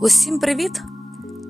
Усім привіт!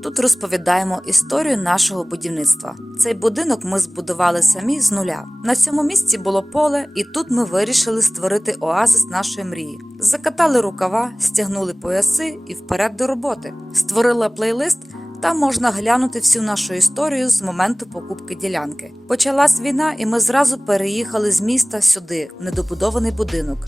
Тут розповідаємо історію нашого будівництва. Цей будинок ми збудували самі з нуля. На цьому місці було поле, і тут ми вирішили створити оазис нашої мрії. Закатали рукава, стягнули пояси і вперед до роботи. Створила плейлист. Там можна глянути всю нашу історію з моменту покупки ділянки. Почалась війна, і ми зразу переїхали з міста сюди, в недобудований будинок.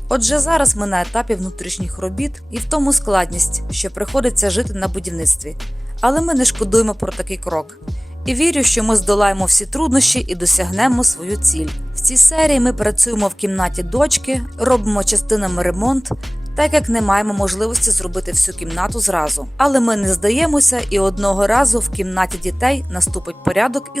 Отже, зараз ми на етапі внутрішніх робіт і в тому складність, що приходиться жити на будівництві. Але ми не шкодуємо про такий крок. І вірю, що ми здолаємо всі труднощі і досягнемо свою ціль. В цій серії ми працюємо в кімнаті дочки, робимо частинами ремонт, так як не маємо можливості зробити всю кімнату зразу. Але ми не здаємося, і одного разу в кімнаті дітей наступить порядок і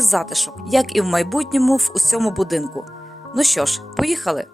затишок, як і в майбутньому в усьому будинку. Ну що ж, поїхали.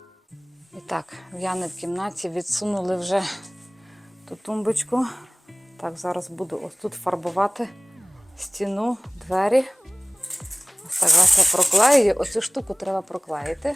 І так, в Яни в кімнаті відсунули вже ту тумбочку. Так, зараз буду ось тут фарбувати стіну, двері. Ось так Вася проклеює. Оцю штуку треба проклеїти.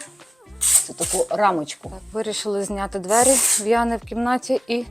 Цю таку рамочку. Так, вирішили зняти двері в Яни в кімнаті і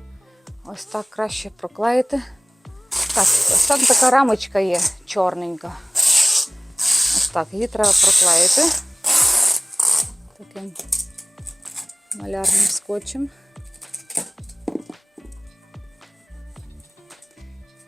ось так краще проклеїти. Так, ось там така рамочка є чорненька. Ось так, її треба проклеїти таким малярним скотчем.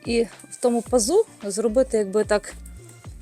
І в тому пазу зробити, якби так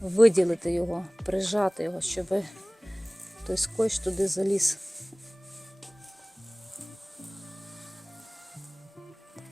виділити його, прижати його, щоб той скотч туди заліз.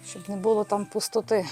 Щоб не було там пустоти.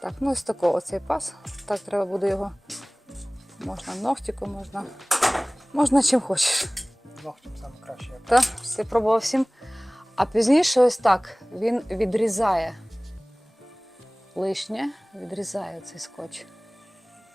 Так, ну ось такого оцей паз. Так треба буде його. Можна ногтиком, можна. Можна чим хочеш. Ногтем саме краще. Так, ти пробував всім. А пізніше ось так він відрізає лишнє, відрізає цей скотч.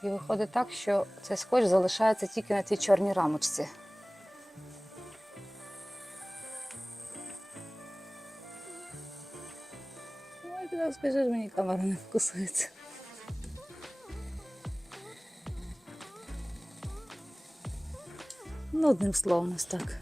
І виходить так, що цей скотч залишається тільки на цій чорній рамочці. Ой, ти так мені камера не вкусується. Ну, одним словом, ось так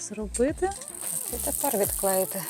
зробити. І тепер відклеїти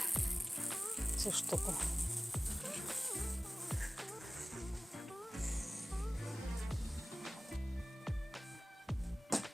цю штуку.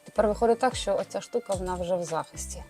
Тепер виходить так, що оця штука вона вже в захисті.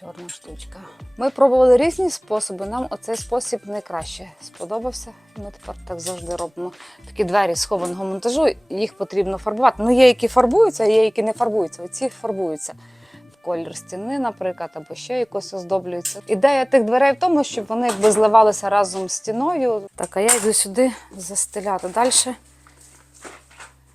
Чорна штучка. Ми пробували різні способи. Нам оцей спосіб найкраще сподобався. Ми тепер так завжди робимо. Такі двері схованого монтажу, їх потрібно фарбувати. Ну, є, які фарбуються, а є, які не фарбуються. Оці фарбуються в колір стіни, наприклад, або ще якось оздоблюються. Ідея тих дверей в тому, щоб вони якби зливалися разом з стіною. Так, а я йду сюди застеляти далі.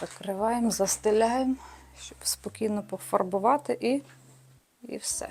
Закриваємо, застеляємо, щоб спокійно пофарбувати і, і все.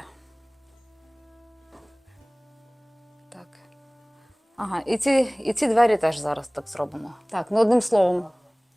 Ага, і ці, і ці двері теж зараз так зробимо. Так, ну одним словом,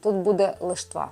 тут буде лиштва.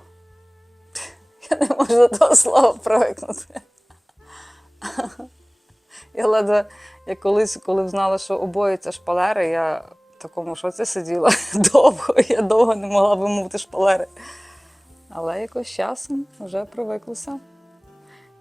Я не можу того слова привикнути. Я ледве, я колись, коли знала, що обоє це шпалери, я в такому шоці сиділа довго. Я довго не могла вимовити шпалери. Але якось часом вже привиклася.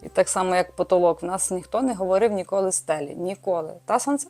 І так само, як потолок, в нас ніхто не говорив ніколи стелі. Ніколи. Та сонце?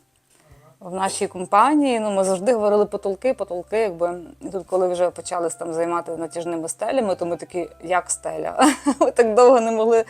В нашій компанії ну, ми завжди говорили потолки, потолки. Якби і тут, коли вже почали там займати натяжними стелями, то ми такі, як стеля. Ми так довго не могли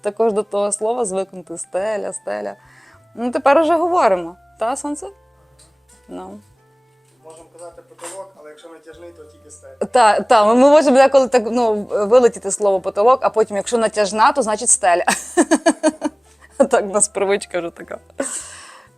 також до того слова звикнути стеля, стеля. Ну тепер вже говоримо. Та сонце? Ну. Можемо казати потолок, але якщо натяжний, то тільки стель. Так, та, ми можемо деколи так ну, вилетіти слово потолок, а потім, якщо натяжна, то значить стеля. Так, у нас привичка вже така.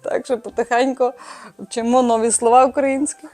Так що потихеньку вчимо нові слова українські.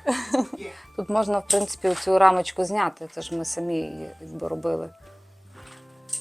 Тут можна, в принципі, цю рамочку зняти. Це ж ми самі її якби робили.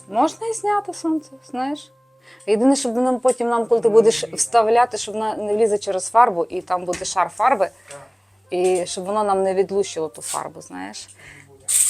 Можна і зняти сонце, знаєш. Єдине, щоб нам потім нам, коли ти будеш вставляти, щоб вона не влізе через фарбу, і там буде шар фарби, і щоб воно нам не відлущило ту фарбу, знаєш.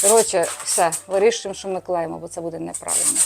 Коротше, все, вирішуємо, що ми клеїмо, бо це буде неправильно.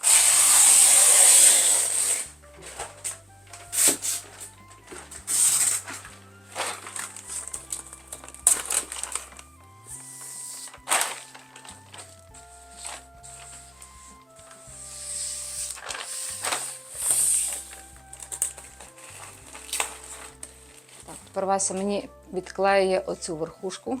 Вася мені відклеює оцю верхушку.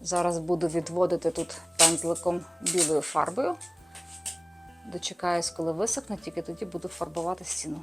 Зараз буду відводити тут пензликом білою фарбою. Дочекаюсь, коли висохне, тільки тоді буду фарбувати стіну.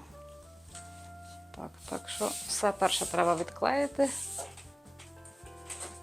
Так, так що все перше треба відклеїти.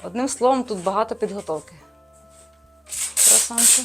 Одним словом, тут багато підготовки. Красанче.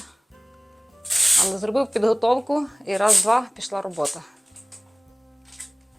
Але зробив підготовку і раз-два пішла робота.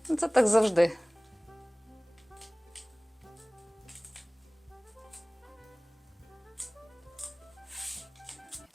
Ну, Це так завжди.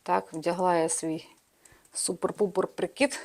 Так, вдягла я свій супер-пупер прикид.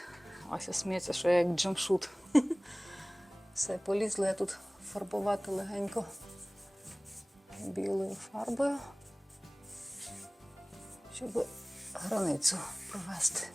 Ася сміється, що я як джамшут. Все, полізла я тут фарбувати легенько білою фарбою, щоб границю провести.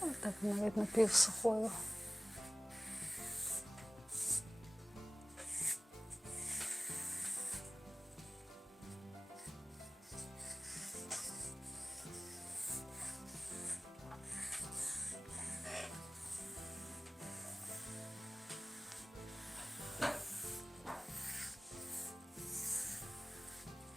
Ось так навіть напівсухою.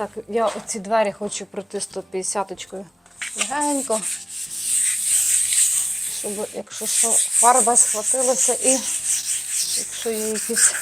Так, я оці двері хочу пройти 150-очкою легенько. Щоб, якщо що, фарба схватилася і якщо є якісь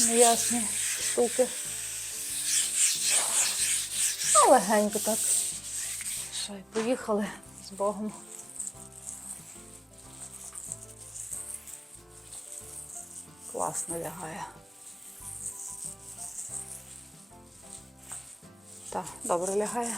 неясні штуки. Ну, легенько так. Що, і поїхали з Богом. Класно лягає. Так, добре лягає.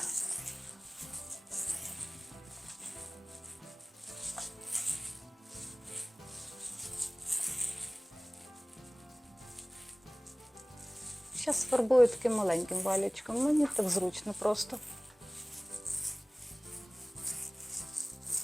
Зараз фарбую таким маленьким валічком. Мені так зручно просто.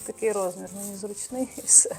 Такий розмір мені зручний і все.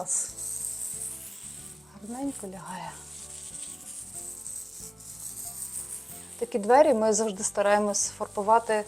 Клас. Гарненько лягає. Такі двері ми завжди стараємось фарбувати е,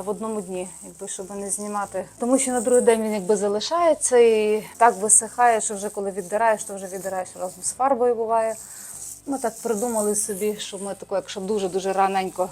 в одному дні, якби щоб не знімати. Тому що на другий день він якби залишається і так висихає, що вже коли віддираєш, то вже віддираєш разом з фарбою буває. Ми так придумали собі, що ми тако, якщо дуже-дуже раненько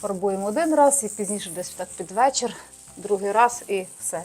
фарбуємо один раз і пізніше десь так під вечір, другий раз і все.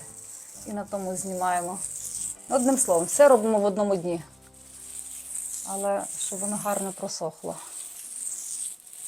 І на тому знімаємо. Одним словом, все робимо в одному дні. Але щоб воно гарно просохло.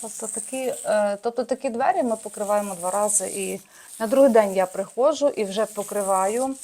Тобто такі, е, тобто такі двері ми покриваємо два рази. І на другий день я приходжу і вже покриваю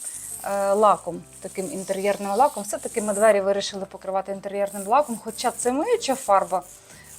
е, лаком, таким інтер'єрним лаком. Все-таки ми двері вирішили покривати інтер'єрним лаком, хоча це миюча фарба,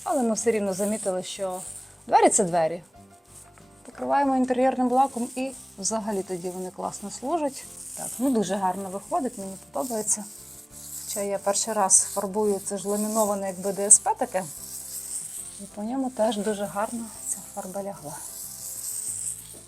але ми все рівно замітили, що двері це двері. Покриваємо інтер'єрним лаком і взагалі тоді вони класно служать. Так, ну дуже гарно виходить, мені подобається. Хоча я перший раз фарбую, це ж ламіноване як БДСП таке. І по ньому теж дуже гарно ця фарба лягла.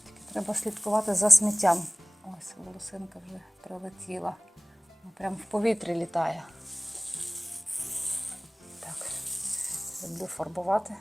Тільки треба слідкувати за сміттям. Ось волосинка вже прилетіла. Вона Прямо в повітрі літає. Так, люблю фарбувати.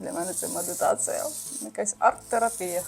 Для мене це медитація, якась арт-терапія.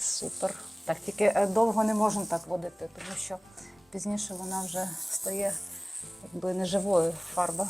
Супер. Так, тільки е, довго не можемо так водити, тому що пізніше вона вже стає якби неживою фарба.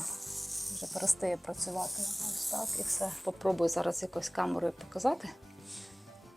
Вже перестає працювати. Ось так і все. Попробую зараз якось камерою показати.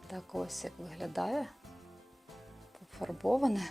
Так ось як виглядає. Пофарбоване.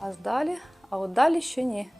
А далі, а от далі ще ні.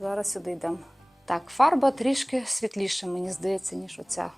Зараз сюди йдемо. Так, фарба трішки світліша, мені здається, ніж оця.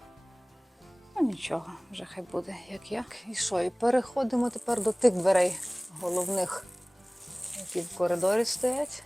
Ну нічого, вже хай буде як як. І що? І переходимо тепер до тих дверей головних, які в коридорі стоять.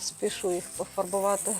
Спішу їх пофарбувати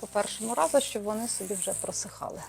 по першому разу, щоб вони собі вже просихали.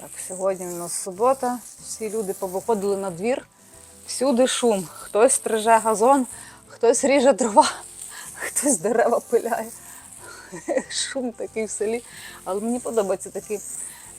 Так, сьогодні у нас субота. Всі люди повиходили на двір. Всюди шум. Хтось стриже газон, хтось ріже дрова, хтось дерева пиляє. Шум такий в селі. Але мені подобається такий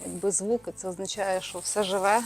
якби звук. Це означає, що все живе,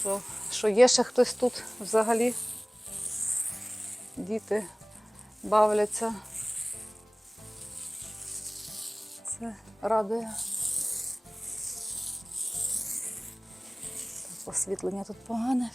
що, що є ще хтось тут взагалі. Діти бавляться. Це радує. Освітлення тут погане.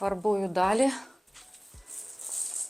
Фарбую далі.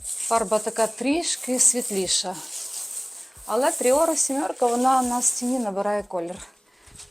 Фарба така трішки світліша. Але тріора сімерка вона на стіні набирає колір.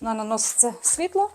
Вона наноситься світло,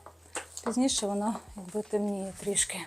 пізніше вона якби темніє трішки.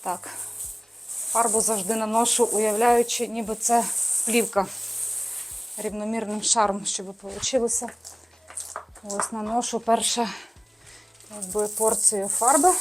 Так. Фарбу завжди наношу, уявляючи, ніби це плівка рівномірним шаром, щоб вийшло. Ось наношу перше порцію фарби.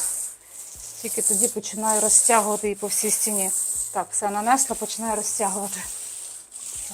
Тільки тоді починаю розтягувати її по всій стіні. Так, все нанесла, починаю розтягувати.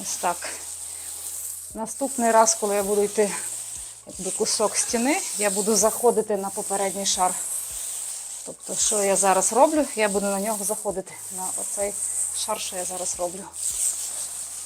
Ось так. Наступний раз, коли я буду йти якби, кусок стіни, я буду заходити на попередній шар. Тобто, що я зараз роблю, я буду на нього заходити, на оцей шар, що я зараз роблю.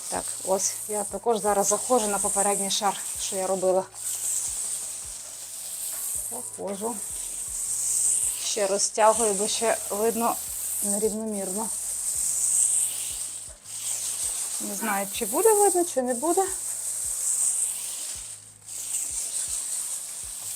Так, ось я також зараз заходжу на попередній шар, що я робила. Заходжу. Ще розтягую, бо ще видно нерівномірно. Не знаю, чи буде видно, чи не буде.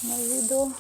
На відео.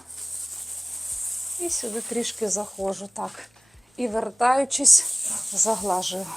І сюди трішки заходжу, так. І вертаючись, заглажую.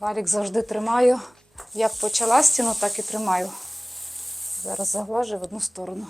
Валік завжди тримаю. Як почала стіну, так і тримаю. Зараз заглажую в одну сторону.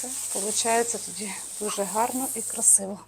Все, виходить тоді дуже гарно і красиво.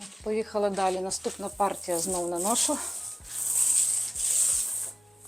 От, Поїхали далі. Наступна партія знову наношу.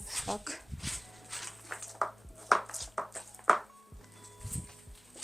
Ось так.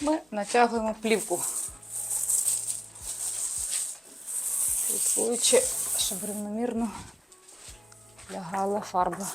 Ми натягуємо плівку. Слідкуючи, щоб рівномірно лягала фарба.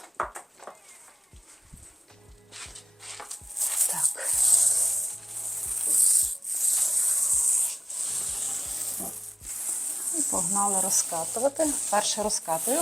Погнали розкатувати. Перше розкатую,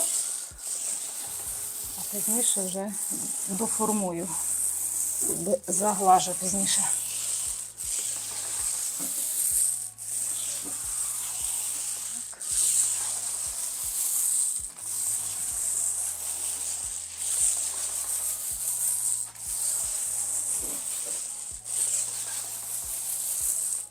а пізніше вже доформую, заглажу пізніше.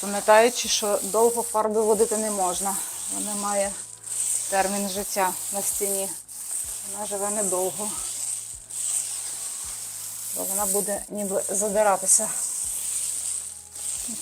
Пам'ятаючи, що довго фарби водити не можна. Вона має термін життя на стіні. Вона живе недовго. Бо вона буде ніби задиратися.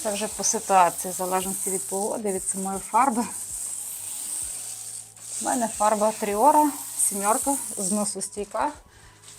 Це вже по ситуації, в залежності від погоди, від самої фарби. У мене фарба тріора, сімерка, зносостійка,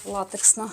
латексна.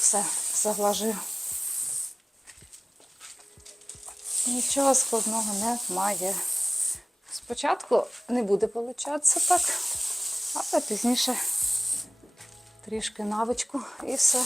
Все, заглажую. Нічого складного немає. Спочатку не буде получатися так, але пізніше трішки навичку і все.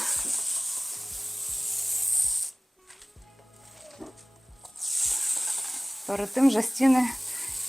Перед тим же стіни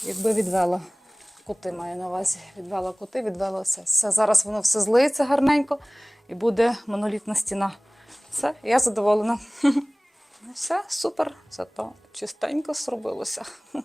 якби відвела. Кути маю на увазі. Відвела кути, відвела все. все. Зараз воно все злиється гарненько і буде монолітна стіна. Все, я задоволена. Ну, Все, супер, зато чистенько зробилося.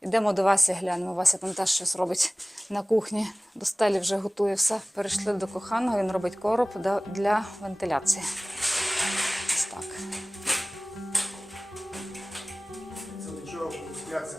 Йдемо до Васі, глянемо. Вася там теж щось робить на кухні. До стелі вже готує все. Перейшли до коханого, він робить короб для вентиляції. Ось так. Це до чого буде сміятися.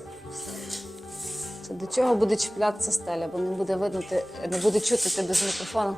Це до чого буде чіплятися стеля, бо не буде видно, не буде чути тебе з мікрофону.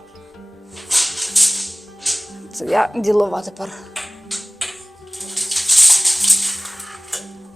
Це я ділова тепер.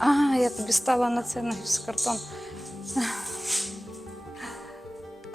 А, я тобі стала на це на гіпсокартон.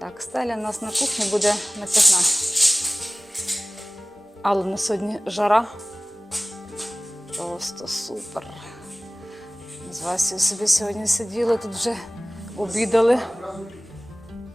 Так, стеля у нас на кухні буде натягна. Але на сьогодні жара. Просто супер. З Васею собі сьогодні сиділи, тут вже обідали.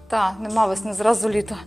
Так, нема весни, зразу літо.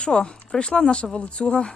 Що, прийшла наша волоцюга.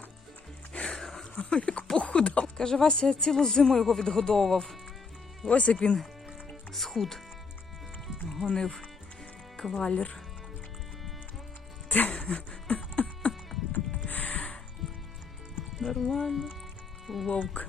Як похудав. Каже, Вася, цілу зиму його відгодовував. Ось як він схуд гонив кавалер. Нормально. Вовк.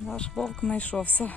Наш вовк знайшовся.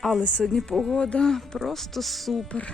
Але сьогодні погода просто супер.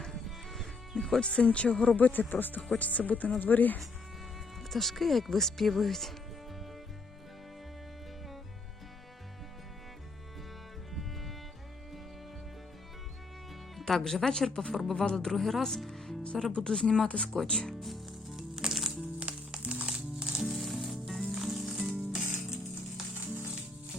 Не хочеться нічого робити, просто хочеться бути на дворі. Пташки як виспівують. Так, вже вечір пофарбувала другий раз. Зараз буду знімати скотч.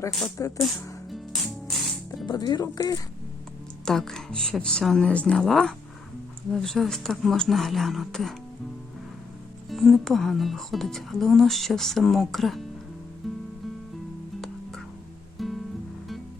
Перехватити. Треба дві руки. Так, ще все не зняла, але вже ось так можна глянути. Ну, Непогано виходить, але воно ще все мокре. Так.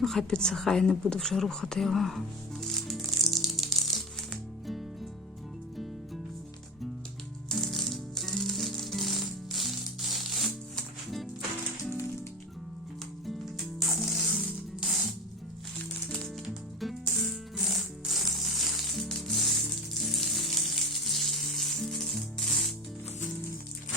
Ну, хай підсихає, не буду вже рухати його.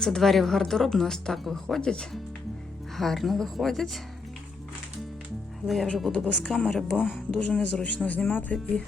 Це двері в гардеробну ось так виходять. Гарно виходять. Але я вже буду без камери, бо дуже незручно знімати і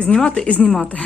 знімати і знімати.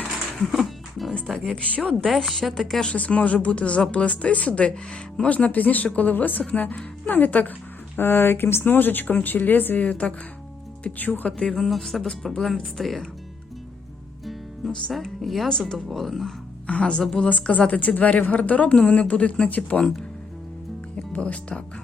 Ну, Ось так, якщо десь ще таке щось може бути заплести сюди, можна пізніше, коли висохне, навіть так е, якимсь ножичком чи лезвією так підчухати, і воно все без проблем відстає. Ну все, я задоволена. Ага, забула сказати, ці двері в гардеробну вони будуть на тіпон. Якби ось так.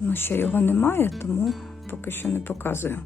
Ну, ще його немає, тому поки що не показую.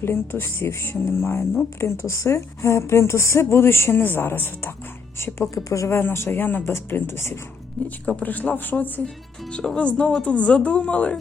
Плінтусів ще немає. Ну, плінтуси. Е, плінтуси будуть ще не зараз. Отак. Ще поки поживе наша Яна без плінтусів. Нічка прийшла в шоці. Що ви знову тут задумали?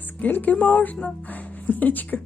Скільки можна? Нічка.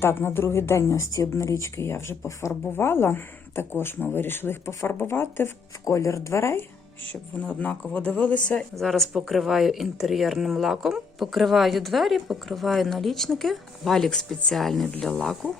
Так, на другий день ось ці обналічки я вже пофарбувала. Також ми вирішили їх пофарбувати в- колір дверей, щоб вони однаково дивилися. Зараз покриваю інтер'єрним лаком. Покриваю двері, покриваю налічники. Валік спеціальний для лаку.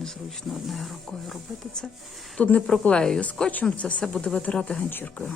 Незручно одною рукою робити це. Тут не проклею скотчем, це все буду витирати ганчіркою.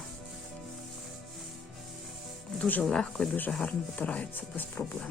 Дуже легко і дуже гарно витирається без проблем.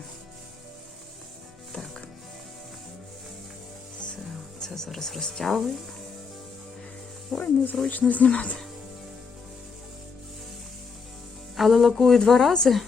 Так. Це, це зараз розтягую. Ой, незручно знімати. Але лакую два рази.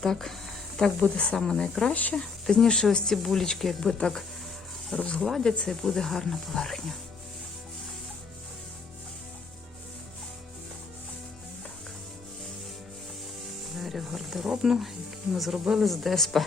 Так, так буде саме найкраще. Пізніше ось ці булічки, якби так розгладяться і буде гарна поверхня. Так. Двері гардеробну, які ми зробили з ДСП.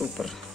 Супер.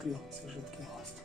Це не акрил, це.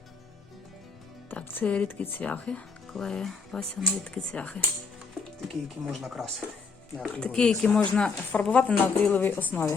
Так, це рідкі цвяхи. Клеє Вася на рідкі цвяхи. Такі, які можна красити. Не акрилові. Такі, які можна фарбувати на акриловій основі.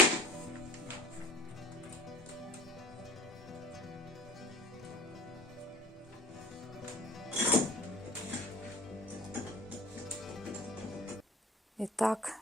І так,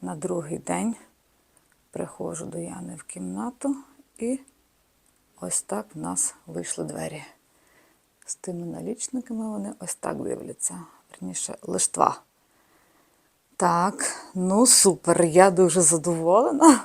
на другий день приходжу до Яни в кімнату і ось так в нас вийшли двері. З тими налічниками вони ось так дивляться. Верніше, лиштва. Так, ну супер, я дуже задоволена.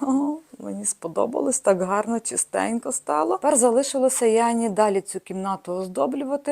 Мені сподобалось, так гарно, чистенько стало. Тепер залишилося Яні далі цю кімнату оздоблювати,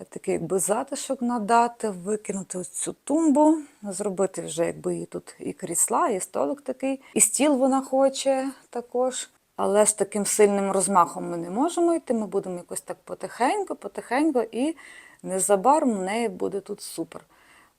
е, такий якби затишок надати, викинути ось цю тумбу, зробити вже якби її тут і крісла, і столик такий, і стіл вона хоче також. Але з таким сильним розмахом ми не можемо йти. Ми будемо якось так потихеньку, потихеньку, і незабаром в неї буде тут супер.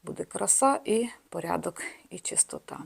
Буде краса і порядок, і чистота.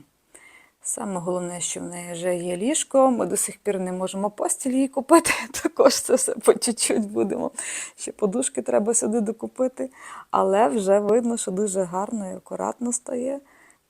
Саме головне, що в неї вже є ліжко. Ми до сих пір не можемо постіль їй купити. Також це все по чуть-чуть будемо. Ще подушки треба сюди докупити. Але вже видно, що дуже гарно і акуратно стає.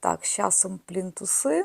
Так, з часом плінтуси.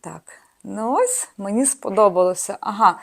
Так, ну ось мені сподобалося. Ага,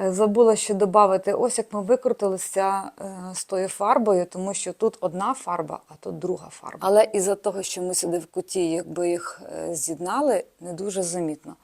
е, забула ще додати, ось як ми викрутилися е, з тою фарбою, тому що тут одна фарба, а тут друга фарба. Але із-за того, що ми сюди в куті, якби їх е, з'єднали, не дуже замітно.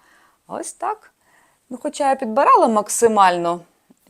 Ось так. Ну, хоча я підбирала максимально,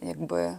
якби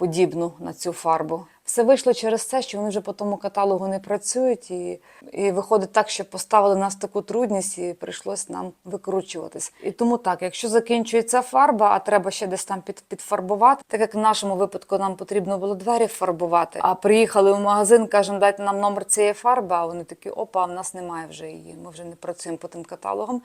подібну на цю фарбу. Все вийшло через це, що вони вже по тому каталогу не працюють, і, і виходить так, що поставили нас таку трудність, і прийшлось нам викручуватись. І тому так, якщо закінчується фарба, а треба ще десь там під, підфарбувати, так як в нашому випадку нам потрібно було двері фарбувати. А приїхали в магазин, кажемо, дайте нам номер цієї фарби, а вони такі, опа, в нас немає вже її. Ми вже не працюємо по тим каталогам.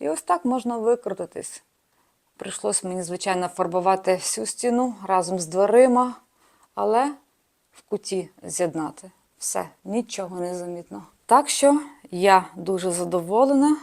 І ось так можна викрутитись. Прийшлось мені, звичайно, фарбувати всю стіну разом з дверима, але в куті з'єднати. Все, нічого не замітно. Так що я дуже задоволена,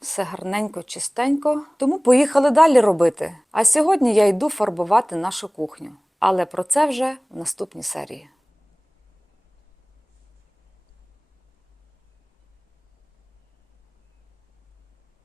все гарненько, чистенько. Тому поїхали далі робити. А сьогодні я йду фарбувати нашу кухню. Але про це вже в наступній серії.